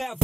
Yo,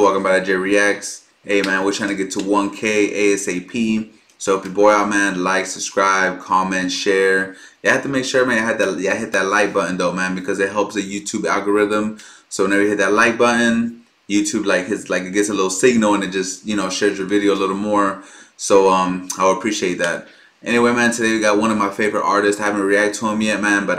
welcome back to J Reacts. Hey man, we're trying to get to 1K ASAP. So if your boy out, man, like, subscribe, comment, share. You have to make sure, man, you hit that, you hit that like button though, man, because it helps the YouTube algorithm. So whenever you hit that like button, YouTube like hits like it gets a little signal and it just you know shares your video a little more. So um, I appreciate that. Anyway, man, today we got one of my favorite artists. I haven't reacted to him yet, man, but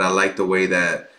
I like the way that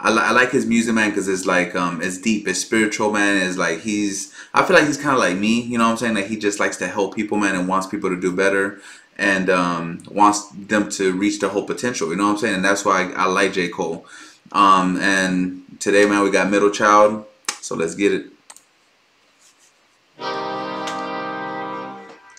I, li I like his music, man, because it's like um, it's deep, it's spiritual, man. It's like he's I feel like he's kind of like me, you know what I'm saying? Like he just likes to help people, man, and wants people to do better and um, wants them to reach their whole potential. You know what I'm saying? And that's why I, I like J Cole. Um, and today, man, we got Middle Child. So let's get it.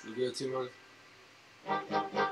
You good, T-Money? I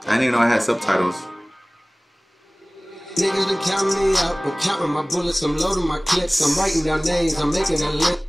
didn't even know I had subtitles. Niggas been counting me out, I'm counting my bullets, I'm loading my clips, I'm writing down names, I'm making a list.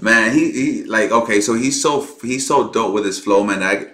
Man, he, he like okay, so he's so he's so dope with his flow, man. I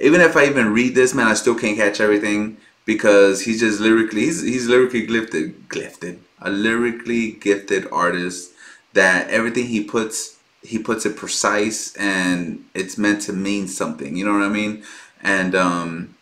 even if I even read this, man, I still can't catch everything because he's just lyrically he's he's lyrically gifted, gifted, a lyrically gifted artist that everything he puts he puts it precise and it's meant to mean something. You know what I mean? And um,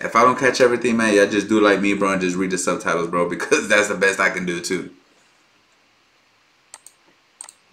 if I don't catch everything, man, yeah, just do like me, bro, and just read the subtitles, bro, because that's the best I can do too.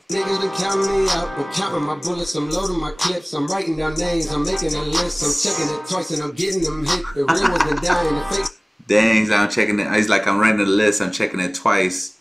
Niggas been counting me out, I'm counting my bullets, I'm loading my clips, I'm writing down names, I'm making a list, I'm checking it twice and I'm getting them hit. The real ones been dying, the fake. Dang, I'm checking it. He's like, I'm writing the list, I'm checking it twice.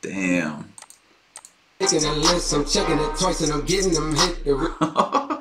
Damn. Making a list, I'm checking it twice and I'm getting them hit. The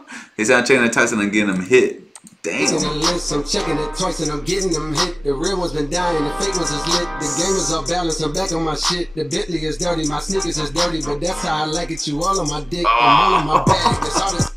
He's out checking it Tyson and getting him hit. Damn. list, I'm checking it twice and I'm getting them hit. The real ones been dying, the fake ones is lit. The game is off balance, I'm back on my shit. The Bentley is dirty, my sneakers is dirty, but that's how I like it. You all on my dick, I'm all in my ah. bag. All this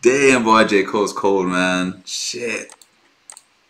Damn, boy, J. Cole's cold, man. Shit.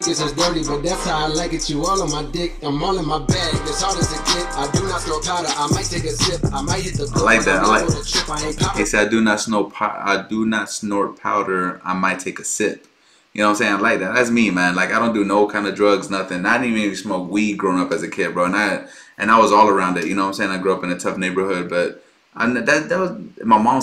Niggas is dirty, but that's how I like it. You all on my dick, I'm all in my bag. That's hard as it get. I do not throw powder, I might take a sip, I might hit the. I like that, I like- I. He said, I do not snort, I do not snort powder. I might take a sip. You know what I'm saying? I like that. That's me, man. Like I don't do no kind of drugs, nothing. I didn't even smoke weed growing up as a kid, bro. And I and I was all around it. You know what I'm saying? I grew up in a tough neighborhood, but I that that was my mom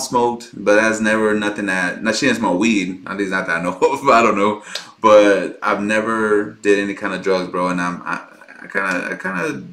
smoked, but that's never nothing that. Now she didn't smoke weed. At least not that I know of. I don't know, but I've never did any kind of drugs, bro. And I'm I kind of I kind of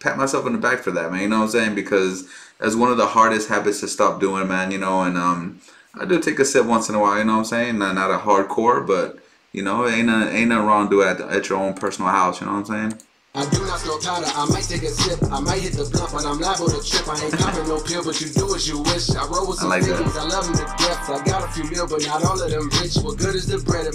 pat myself on the back for that, man. You know what I'm saying? Because that's one of the hardest habits to stop doing, man. You know, and um, I do take a sip once in a while. You know what I'm saying? Not not a hardcore, but you know, ain't a, ain't nothing wrong to do it at, the, at your own personal house. You know what I'm saying? I do not throw powder, I might take a sip, I might hit the blunt, but I'm liable to trip. I ain't popping no pill, but you do as you wish. I roll with some I like niggas, I love them to death. I got a few mil, but not all of them rich. What good is the bread if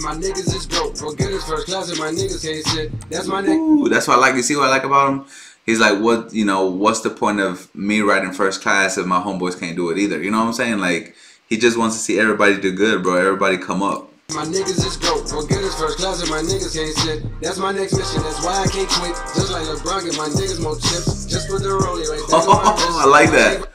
my niggas is broke? What good is first class if my niggas can't sit? That's my. Ooh, that's what I like. You see what I like about him? He's like, what you know? What's the point of me riding first class if my homeboys can't do it either? You know what I'm saying? Like, he just wants to see everybody do good, bro. Everybody come up. My niggas is broke. What good is first class if my niggas can't sit? That's my next mission, that's why I can't quit. Just like LeBron, get my niggas more chips. Just put the rollie right there. Oh, wrist. I like that.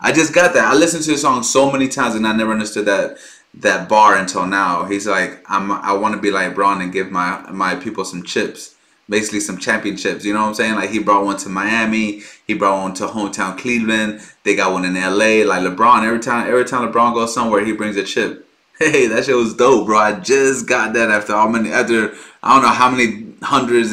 I just got that. I listened to the song so many times and I never understood that that bar until now. He's like, I'm I want to be like Bron and give my my people some chips. Basically some championships, you know what I'm saying? Like he brought one to Miami, he brought one to hometown Cleveland, they got one in LA. Like LeBron, every time every time LeBron goes somewhere, he brings a chip. Hey, that shit was dope, bro. I just got that after how many after I don't know how many hundreds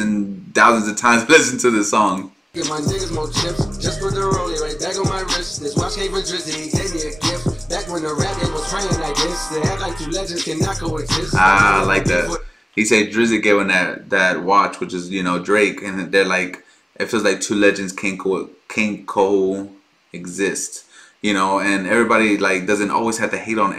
and thousands of times listened to this song. Give my niggas more chips. Just put the rollie right back on my wrist. This watch came from Drizzy, he gave me a gift. Back when the rap game was praying like this, act like two legends cannot coexist. Ah, I like that. He said Drizzy gave him that that watch, which is you know Drake, and they're like it feels like two legends can't co can't coexist, you know, and everybody like doesn't always have to hate on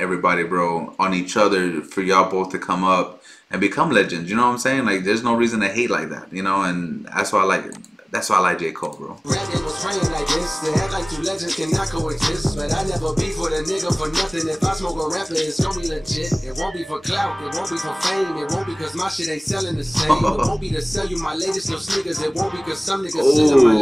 everybody, bro, on each other for y'all both to come up and become legends. You know what I'm saying? Like there's no reason to hate like that, you know, and that's why I like it. That's why I like J Cole, bro. Rap game was praying like this. They act like two legends cannot coexist. But I never beef with a nigga for nothing. If I smoke a rapper, it's gonna be legit. It won't be for clout, it won't be for fame. It won't be cause my shit ain't selling the same. It won't be to sell you my latest little sneakers. It won't be cause some niggas sit in my oh.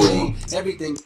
lane. Everything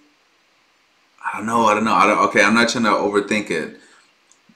I don't know. I don't know. I don't. Okay, I'm not trying to overthink it.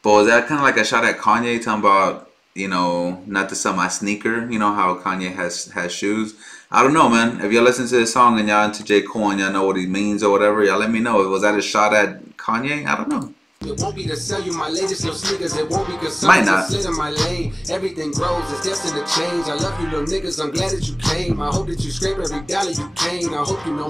But was that kind of like a shot at Kanye talking about you know not to sell my sneaker? You know how Kanye has has shoes. I don't know, man. If y'all listen to this song and y'all into J. Cole and y'all know what he means or whatever, y'all let me know. Was that a shot at Kanye? I don't know. It won't be to sell you my latest little sneakers. It won't be cause Might not. slid in my lane. Everything grows, it's destined to change. I love you little niggas, I'm glad that you came. I hope that you scrape every dollar you came. I hope you know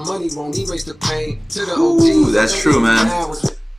money won't erase the pain. To the Ooh, OGs, that's true, man.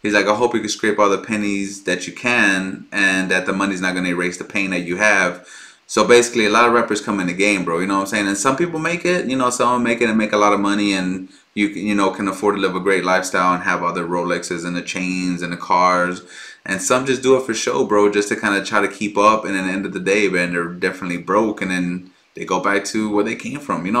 He's like, I hope you can scrape all the pennies that you can, and that the money's not gonna erase the pain that you have. So basically, a lot of rappers come in the game, bro. You know what I'm saying? And some people make it. You know, some make it and make a lot of money, and you can, you know, can afford to live a great lifestyle and have other Rolexes and the chains and the cars. And some just do it for show, bro, just to kind of try to keep up. And at the end of the day, man, they're definitely broke, and then they go back to where they came from. You know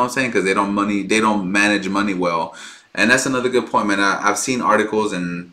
what I'm saying? Because they don't money, they don't manage money well. And that's another good point, man. I, I've seen articles and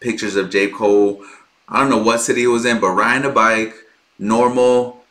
pictures of J. Cole. I don't know what city he was in, but riding a bike, normal,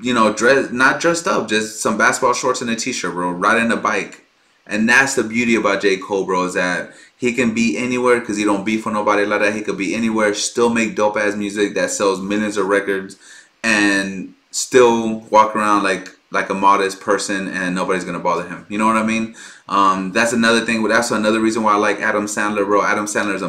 you know, dress not dressed up, just some basketball shorts and a t-shirt, bro, riding a bike. And that's the beauty about J. Cole, bro, is that he can be anywhere because he don't beef with nobody like that. He could be anywhere, still make dope ass music that sells millions of records, and still walk around like like a modest person, and nobody's gonna bother him. You know what I mean? Um, that's another thing. That's another reason why I like Adam Sandler, bro. Adam Sandler is a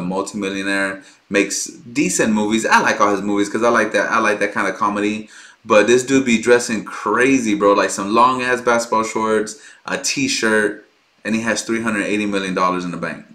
multimillionaire, makes decent movies. I like all his movies because I like that. I like that kind of comedy. But this dude be dressing crazy, bro. Like some long ass basketball shorts, a t-shirt, and he has three hundred eighty million dollars in the bank.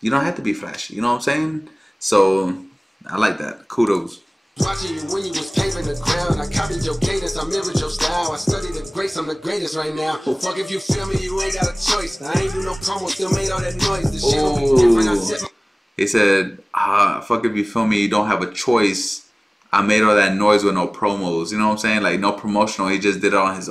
You don't have to be flashy. You know what I'm saying? So I like that. Kudos. Watching you when you was paving the ground. I copied your cadence, I mirrored your style. I studied the greats, I'm the greatest right now. Fuck if you feel me, you ain't got a choice. I ain't do no promo, still made all that noise. The shit gon' be different. I my He said, ah, fuck if you feel me, you don't have a choice. I made all that noise with no promos. You know what I'm saying? Like no promotional. He just did it on his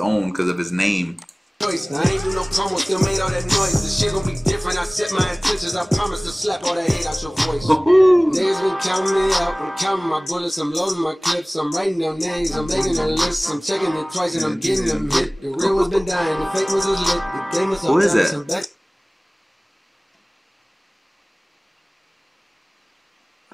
own because of his name. Choice. I ain't do no promo, still made all that noise. The shit gon' be different. I set my intentions. I promise to slap all that hate out your voice. Niggas been counting me out. I'm counting my bullets. I'm loading my clips. I'm writing down names. I'm making a list. I'm checking it twice and I'm getting them hit. The real ones been dying. The fake ones is lit. The game is Who is back.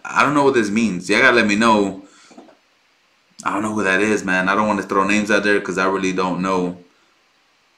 I don't know what this means. Y'all gotta let me know. I don't know who that is, man. I don't want to throw names out there because I really don't know.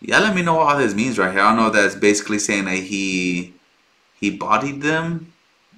Yeah, let me know what all this means right here. I don't know if that's basically saying that he he bodied them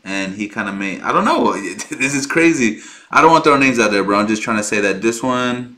and he kind of made. I don't know. this is crazy. I don't want to throw names out there, bro. I'm just trying to say that this one.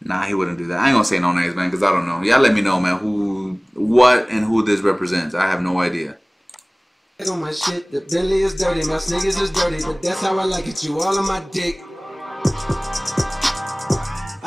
Nah, he wouldn't do that. I ain't gonna say no names, man, because I don't know. Y'all let me know, man, who, what, and who this represents. I have no idea. on my shit. The Bentley is dirty, my sneakers is dirty, but that's how I like it. You all on my dick.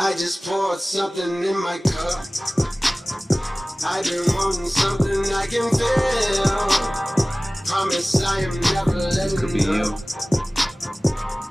I just poured something in my cup. I've been wanting something I can feel. Promise I am never letting Could be you.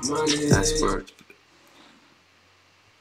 Money. That's for.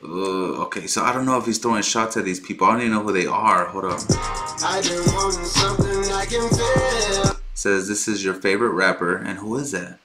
Uh, okay, so I don't know if he's throwing shots at these people. I don't even know who they are. Hold up. I've been wanting something I can feel. says this is your favorite rapper, and who is that?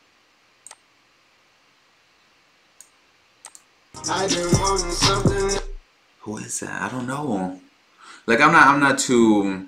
I've been wanting something. Who is that? I don't know. Like I'm not I'm not too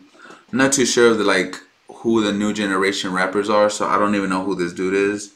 I'm not too sure of the like who the new generation rappers are, so I don't even know who this dude is.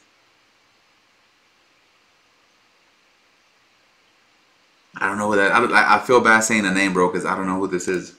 I don't know who that. I, I feel bad saying the name, bro, because I don't know who this is.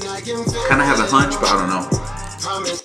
I can feel. Kind of have a hunch, but I don't know.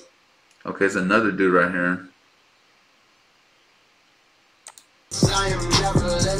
Okay, it's another dude right here. I am never letting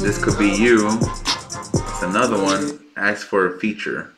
This could be you. It's another one. Ask for a feature.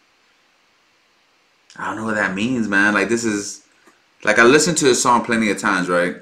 I don't know what that means, man. Like this is like I listened to the song plenty of times, right?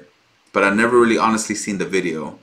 But I never really honestly seen the video.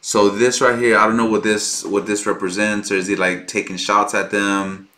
So this right here, I don't know what this what this represents, or is he like taking shots at them?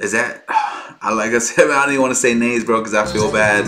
Is that I like I said, I don't even want to say names, bro, because I feel bad.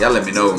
Y'all let me know.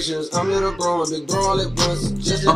Generations. I'm little bro and big bro all at once. Just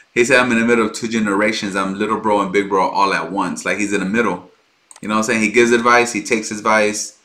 he said I'm in the middle of two generations. I'm little bro and big bro all at once. Like he's in the middle. You know what I'm saying? He gives advice, he takes advice,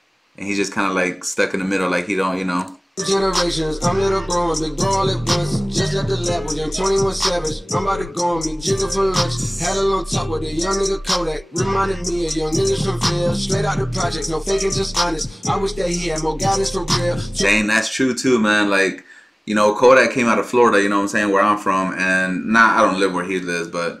and he's just kind of like stuck in the middle. Like he don't, you know. Generations, I'm little growing, big bro all at once. Just at the level, young 21 Savage. I'm about to go and meet Jigga for lunch. Had a little talk with a young nigga Kodak. Reminded me of young niggas from Phil. Straight out the projects, no faking, just honest. I wish that he had more guidance for real. Dang, that's true too, man. Like, you know, Kodak came out of Florida, you know what I'm saying, where I'm from. And nah, I don't live where he lives, but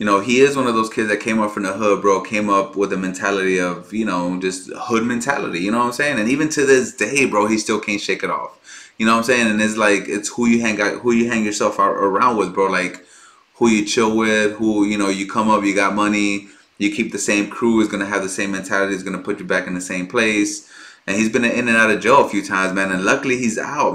you know, he is one of those kids that came up from the hood, bro. Came up with a mentality of, you know, just hood mentality. You know what I'm saying? And even to this day, bro, he still can't shake it off. You know what I'm saying? And it's like it's who you hang out, who you hang yourself out around with, bro. Like who you chill with, who you know, you come up, you got money, you keep the same crew, is gonna have the same mentality, is gonna put you back in the same place. And he's been in and out of jail a few times, man. And luckily he's out,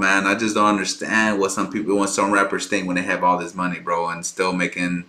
man. I just don't understand what some people, what some rappers think when they have all this money, bro, and still making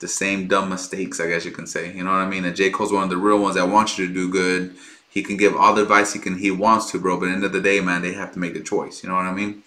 the same dumb mistakes, I guess you can say. You know what I mean? And J. Cole's one of the real ones that wants you to do good. He can give all the advice he can he wants to, bro. But at the end of the day, man, they have to make the choice. You know what I mean?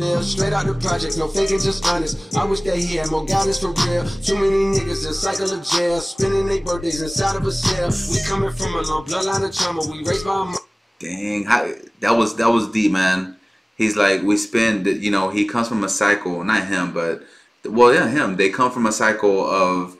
Yeah, straight out the project, no faking, just honest. I wish that he had more guidance for real. Too many niggas in cycle of jail, spending their birthdays inside of a cell. We coming from a long bloodline of trauma. We raised by a Dang, how, that was that was deep, man. He's like, we spend, you know, he comes from a cycle, not him, but well, yeah, him. They come from a cycle of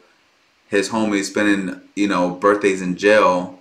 his homies spending, you know, birthdays in jail.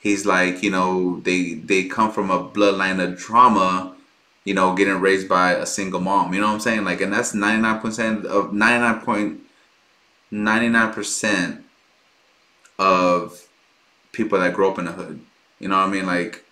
He's like, you know, they they come from a bloodline of trauma, you know, getting raised by a single mom. You know what I'm saying? Like, and that's 99% of 99.99 percent of people that grow up in the hood. You know what I mean? Like,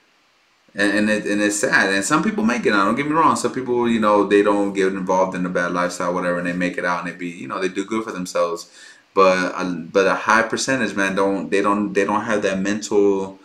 and and, it, and it's sad. And some people make it out. Don't get me wrong. Some people, you know, they don't get involved in a bad lifestyle, whatever, and they make it out and they be, you know, they do good for themselves. But a, but a high percentage, man, don't they don't they don't have that mental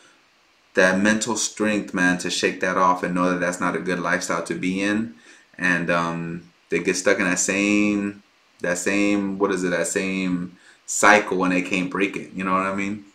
that mental strength, man, to shake that off and know that that's not a good lifestyle to be in, and um, they get stuck in that same that same what is it that same cycle when they can't break it. You know what I mean?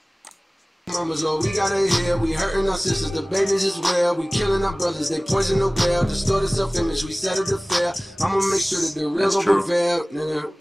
Mamas, oh, we got. We hurting our sisters, the babies as well. We killing our brothers, they poison the well. Distorted self image, we set it to fail. I'ma make sure that the real gon' prevail, nigga.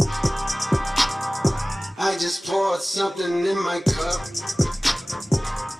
I just poured something in my cup.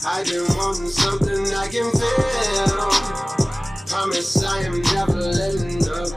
I been wanting something I can feel. Promise I am never letting up.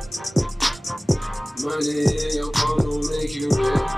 Money in your palm don't make you real.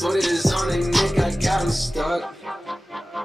Put it on their neck, I got them stuck.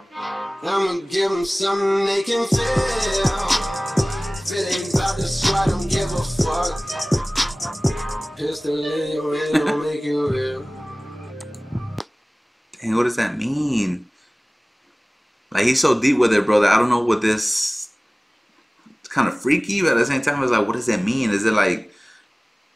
I'ma give them something they can feel. If it about this, I don't give a fuck. Pistol in your hand don't make you real. Dang, what does that mean? Like he's so deep with it, brother. I don't know what this. It's kind of freaky, but at the same time, it's like, what does that mean? Is it like,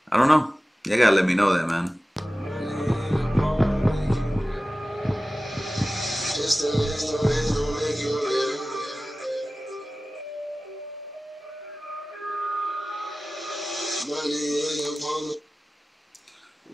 I don't know. You gotta let me know that, man.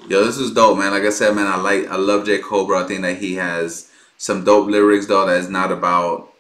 Yo, this is dope, man. Like I said, man, I like, I love J. Cole, bro. I think that he has some dope lyrics, though, that is not about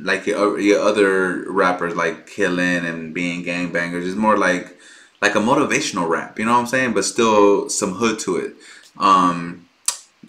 like your, your other rappers, like killing and being gangbangers. It's more like like a motivational rap, you know what I'm saying? But still some hood to it. Um,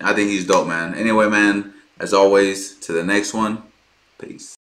I think he's dope, man. Anyway, man, as always, to the next one. Peace.